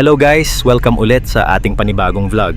Hello guys! Welcome ulit sa ating panibagong vlog.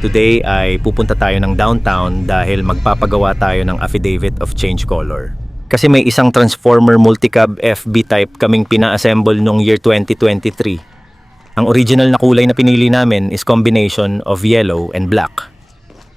Today ay pupunta tayo ng downtown dahil magpapagawa tayo ng affidavit of change color. Kasi may isang transformer multicab FB type kaming pina-assemble noong year 2023. Ang original na kulay na pinili namin is combination of yellow and black.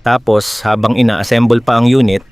Tapos habang ina-assemble pa ang unit,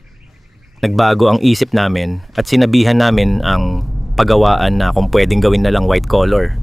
nagbago ang isip namin at sinabihan namin ang pagawaan na kung pwedeng gawin na lang white color.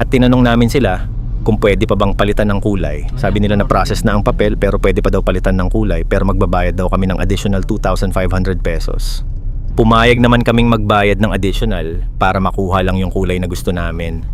At tinanong namin sila kung pwede pa bang palitan ng kulay. Sabi nila na process na ang papel pero pwede pa daw palitan ng kulay pero magbabayad daw kami ng additional 2,500 pesos. Pumayag naman kaming magbayad ng additional para makuha lang yung kulay na gusto namin.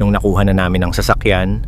Nung nakuha na namin ang sasakyan,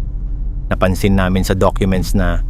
napansin namin sa documents na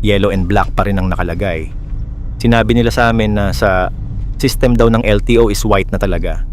yellow and black pa rin ang nakalagay. Sinabi nila sa amin na sa system daw ng LTO is white na talaga.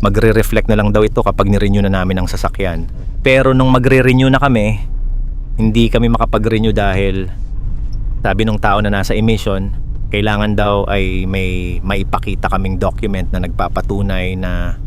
Magre-reflect na lang daw ito kapag ni-renew na namin ang sasakyan. Pero nung magre-renew na kami, hindi kami makapag-renew dahil sabi nung tao na nasa emission, kailangan daw ay may maipakita kaming document na nagpapatunay na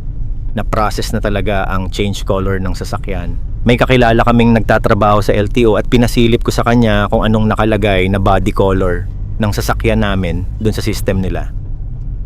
na process na talaga ang change color ng sasakyan. May kakilala kaming nagtatrabaho sa LTO at pinasilip ko sa kanya kung anong nakalagay na body color ng sasakyan namin dun sa system nila.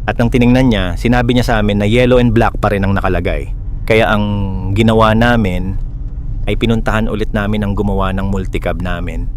At nang tiningnan niya, sinabi niya sa amin na yellow and black pa rin ang nakalagay. Kaya ang ginawa namin ay pinuntahan ulit namin ang gumawa ng multicab namin.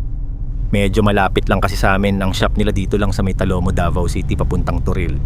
Medyo malapit lang kasi sa amin ang shop nila dito lang sa may Talomo, Davao City papuntang Turil.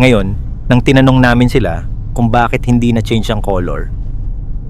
Ngayon, nang tinanong namin sila kung bakit hindi na change ang color,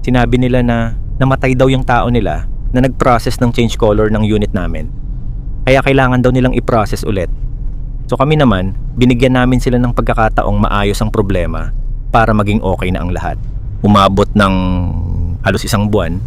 sinabi nila na namatay daw yung tao nila na nag-process ng change color ng unit namin. Kaya kailangan daw nilang i-process ulit. So kami naman, binigyan namin sila ng pagkakataong maayos ang problema para maging okay na ang lahat. Umabot ng halos isang buwan,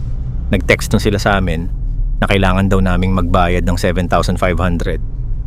nag-text na sila sa amin na kailangan daw naming magbayad ng 7,500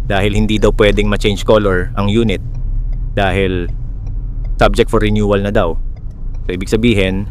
dahil hindi daw pwedeng ma-change color ang unit dahil subject for renewal na daw. So ibig sabihin,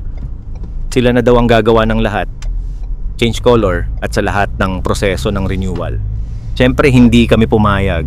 sila na daw ang gagawa ng lahat, change color at sa lahat ng proseso ng renewal. Siyempre hindi kami pumayag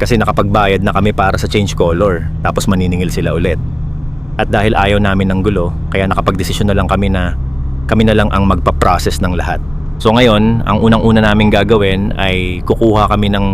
kasi nakapagbayad na kami para sa change color tapos maniningil sila ulit. At dahil ayaw namin ng gulo, kaya nakapagdesisyon na lang kami na kami na lang ang magpa-process ng lahat. So ngayon, ang unang-una namin gagawin ay kukuha kami ng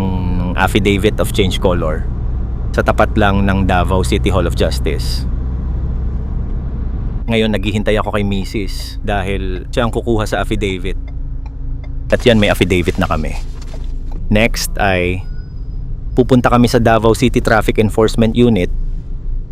affidavit of change color sa tapat lang ng Davao City Hall of Justice. Ngayon naghihintay ako kay Mrs. dahil siya ang kukuha sa affidavit. At yan may affidavit na kami. Next ay pupunta kami sa Davao City Traffic Enforcement Unit.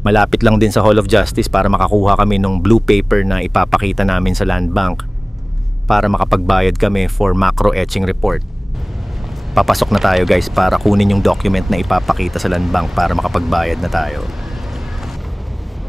Malapit lang din sa Hall of Justice para makakuha kami ng blue paper na ipapakita namin sa Land Bank para makapagbayad kami for macro etching report. Papasok na tayo guys para kunin yung document na ipapakita sa Land Bank para makapagbayad na tayo.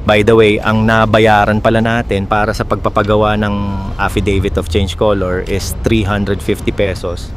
By the way, ang nabayaran pala natin para sa pagpapagawa ng affidavit of change color is 350 pesos.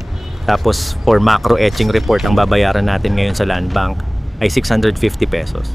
Tapos for macro etching report ang babayaran natin ngayon sa Land Bank ay 650 pesos.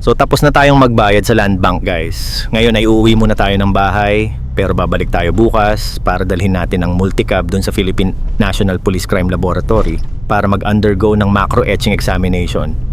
So tapos na tayong magbayad sa Land Bank guys. Ngayon ay uuwi muna tayo ng bahay pero babalik tayo bukas para dalhin natin ang multicab dun sa Philippine National Police Crime Laboratory para mag-undergo ng macro etching examination.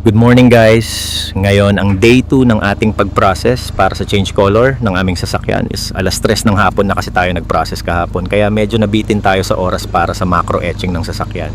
Good morning guys! Ngayon ang day 2 ng ating pag-process para sa change color ng aming sasakyan is alas 3 ng hapon na kasi tayo nag-process kahapon kaya medyo nabitin tayo sa oras para sa macro etching ng sasakyan.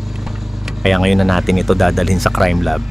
Kaya ngayon na natin ito dadalhin sa crime lab.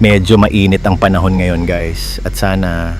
Medyo mainit ang panahon ngayon guys at sana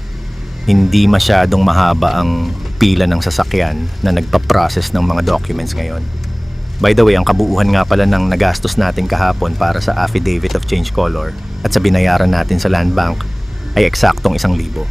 hindi masyadong mahaba ang pila ng sasakyan na nagpa-process ng mga documents ngayon. By the way, ang kabuuhan nga pala ng nagastos natin kahapon para sa affidavit of change color at sa binayaran natin sa land bank ay eksaktong isang libo.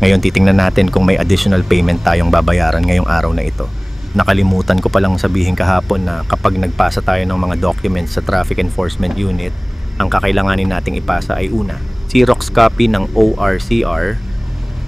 Ngayon titingnan natin kung may additional payment tayong babayaran ngayong araw na ito. Nakalimutan ko palang sabihin kahapon na kapag nagpasa tayo ng mga documents sa Traffic Enforcement Unit, ang kakailanganin nating ipasa ay una, Xerox copy ng ORCR,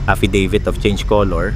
Affidavit of Change Color,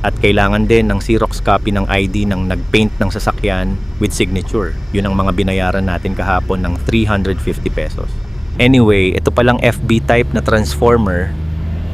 at kailangan din ng Xerox copy ng ID ng nagpaint ng sasakyan with signature. Yun ang mga binayaran natin kahapon ng 350 pesos. Anyway, ito palang FB type na transformer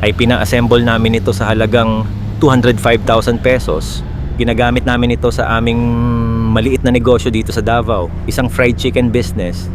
ay pina-assemble namin ito sa halagang 205,000 pesos. Ginagamit namin ito sa aming maliit na negosyo dito sa Davao, isang fried chicken business.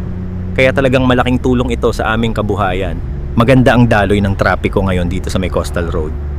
Kaya talagang malaking tulong ito sa aming kabuhayan. Maganda ang daloy ng trapiko ngayon dito sa may coastal road.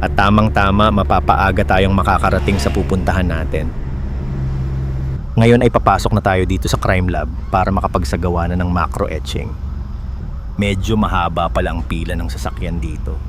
At tamang-tama mapapaaga tayong makakarating sa pupuntahan natin. Ngayon ay papasok na tayo dito sa crime lab para makapagsagawa na ng macro etching. Medyo mahaba pala ang pila ng sasakyan dito.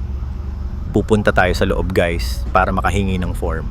Pupunta tayo sa loob guys para makahingi ng form.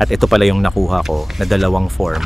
At ito pala yung nakuha ko na dalawang form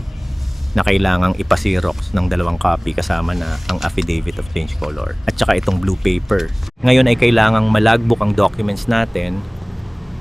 na kailangang ipasirox ng dalawang copy kasama na ang affidavit of change color at saka itong blue paper. Ngayon ay kailangang malagbok ang documents natin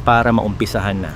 para maumpisahan na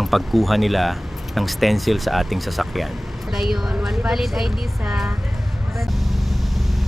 ang pagkuha nila ng stencil sa ating sasakyan. Dayon, one valid ID sa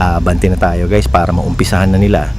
Abanti na tayo guys para maumpisahan na nila.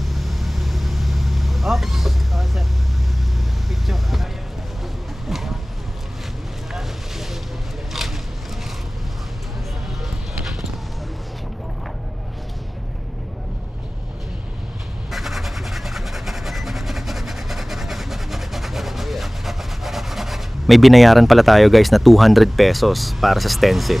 May binayaran pala tayo guys na 200 pesos para sa stencil.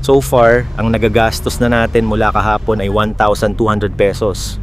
So far, ang nagagastos na natin mula kahapon ay 1,200 pesos.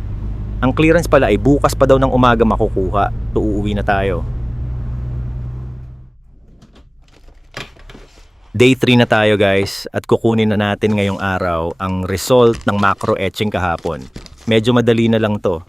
Ang clearance pala ay bukas pa daw ng umaga makukuha. So uuwi na tayo. Day 3 na tayo guys at kukunin na natin ngayong araw ang result ng macro etching kahapon. Medyo madali na lang to.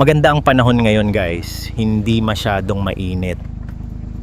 Maganda ang panahon ngayon guys, hindi masyadong mainit.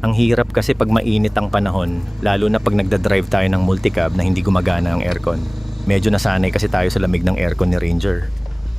Ang hirap kasi pag mainit ang panahon, lalo na pag nagda-drive tayo ng multicab na hindi gumagana ang aircon. Medyo nasanay kasi tayo sa lamig ng aircon ni Ranger.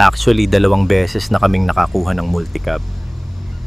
Actually, dalawang beses na kaming nakakuha ng multicab.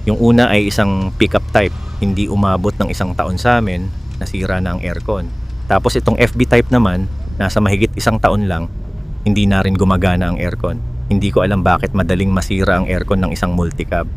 Yung una ay isang pickup type, hindi umabot ng isang taon sa amin, nasira na ang aircon. Tapos itong FB type naman, nasa mahigit isang taon lang, hindi na rin gumagana ang aircon. Hindi ko alam bakit madaling masira ang aircon ng isang multicab.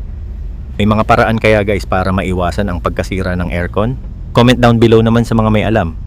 May mga paraan kaya guys para maiwasan ang pagkasira ng aircon? Comment down below naman sa mga may alam.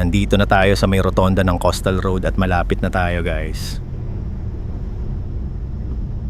Nandito na tayo sa may rotonda ng Coastal Road at malapit na tayo guys.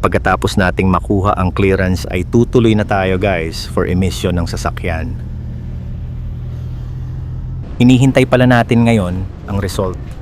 Pagkatapos nating makuha ang clearance ay tutuloy na tayo guys for emission ng sasakyan. Hinihintay pala natin ngayon ang result.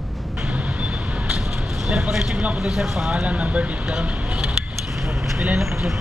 Sir, pa-receive lang po doon, sir. Pangalan, number, detail. Pila na po, sir.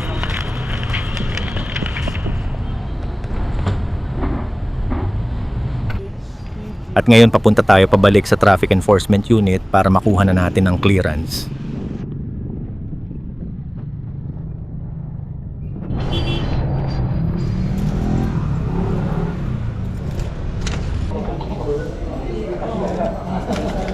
At ngayon papunta tayo pabalik sa Traffic Enforcement Unit para makuha na natin ang clearance.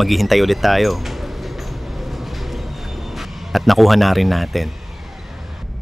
Maghihintay ulit tayo. At nakuha na rin natin.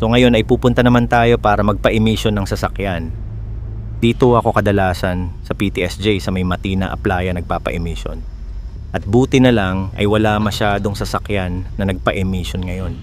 So ngayon ay pupunta naman tayo para magpa-emission ng sasakyan. Dito ako kadalasan sa PTSJ sa may Matina Aplaya nagpapa-emission. At buti na lang ay wala masyadong sasakyan na nagpa-emission ngayon.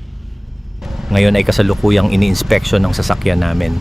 Ngayon ay kasalukuyang ini-inspection ng sasakyan namin.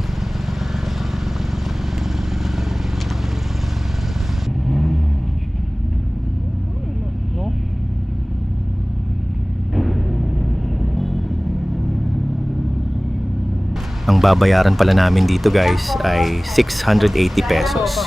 Ang babayaran pala namin dito guys ay 680 pesos.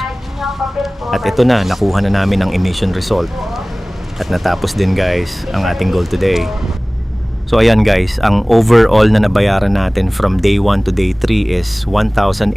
At ito na, nakuha na namin ang emission result. At natapos din guys ang ating goal today. So ayan guys, ang overall na nabayaran natin from day 1 to day 3 is 1,880.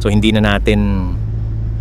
So hindi na natin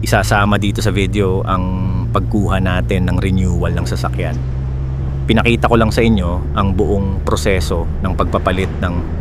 isasama dito sa video ang pagkuha natin ng renewal ng sasakyan. Pinakita ko lang sa inyo ang buong proseso ng pagpapalit ng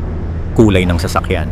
kulay ng sasakyan.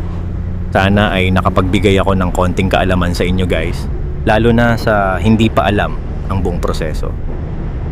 Sana ay nakapagbigay ako ng konting kaalaman sa inyo guys, lalo na sa hindi pa alam ang buong proseso.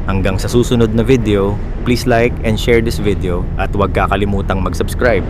Hanggang sa susunod na video, please like and share this video at huwag kakalimutang mag-subscribe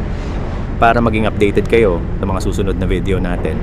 para maging updated kayo sa mga susunod na video natin.